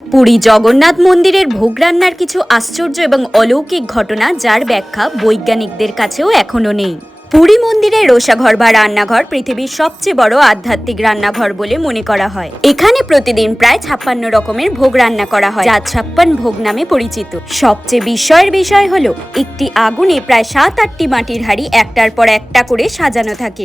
পুরী জগন্নাথ মন্দিরের ভোগ রান্নার কিছু আশ্চর্য এবং অলৌকিক ঘটনা যার ব্যাখ্যা বৈজ্ঞানিকদের কাছেও এখনও নেই। পুরী মন্দিরের রোষাঘর বা রান্নাঘর পৃথিবীর সবচেয়ে বড় আধ্যাত্মিক রান্নাঘর বলে মনে করা হয়। এখানে প্রতিদিন প্রায় ছাপ্পান্ন রকমের ভোগ রান্না করা হয়, যা ছাপ্পান ভোগ নামে পরিচিত। সবচেয়ে বিস্ময়ের বিষয় হলো, একটি আগুনে প্রায় সাত আটটি মাটির হাঁড়ি একটার পর একটা করে সাজানো থাকে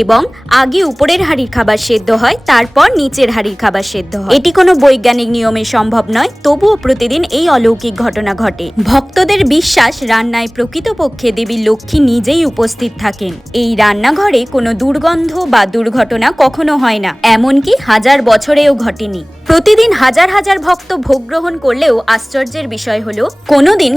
এবং আগে উপরের হাঁড়ির খাবার সেদ্ধ হয়, তারপর নিচের হাঁড়ির খাবার সেদ্ধ হয়। এটি কোনো বৈজ্ঞানিক নিয়মে সম্ভব নয়, তবুও প্রতিদিন এই অলৌকিক ঘটনা ঘটে। ভক্তদের বিশ্বাস, রান্নায় প্রকৃতপক্ষে দেবী লক্ষ্মী নিজেই উপস্থিত থাকেন এই রান্নাঘরে কোনো দুর্গন্ধ বা দুর্ঘটনা কখনো হয় না এমনকি হাজার বছরেও ঘটেনি। প্রতিদিন হাজার হাজার ভক্ত ভোগ গ্রহণ করলেও আশ্চর্যের বিষয় হলো, কোনোদিন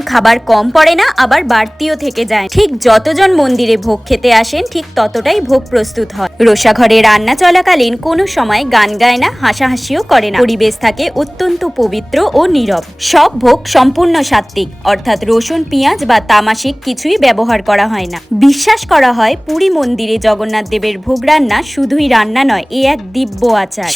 খাবার কম পড়ে না, আবার বাড়তিও থেকে যায়। ঠিক যতজন মন্দিরে ভোগ খেতে আসেন, ঠিক ততটাই ভোগ প্রস্তুত হয়। রোষাঘরে রান্না চলাকালীন কোনো সময় গান গায় না, হাসাহাসিও করে না। পরিবেশ থাকে অত্যন্ত পবিত্র ও নীরব। সব ভোগ সম্পূর্ণ সাত্ত্বিক, অর্থাৎ রসুন, পেঁয়াজ বা তামাশিক কিছুই ব্যবহার করা হয় না। বিশ্বাস করা হয় পুরী মন্দিরে জগন্নাথ দেবের ভোগ রান্না শুধুই রান্না নয়, এ এক দিব্য আচার।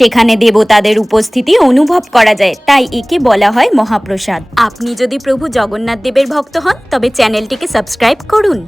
সেখানে দেবতাদের উপস্থিতি অনুভব করা যায়, তাই একে বলা হয় মহাপ্রসাদ। আপনি যদি প্রভু জগন্নাথ দেবের ভক্ত হন, তবে চ্যানেলটিকে সাবস্ক্রাইব করুন।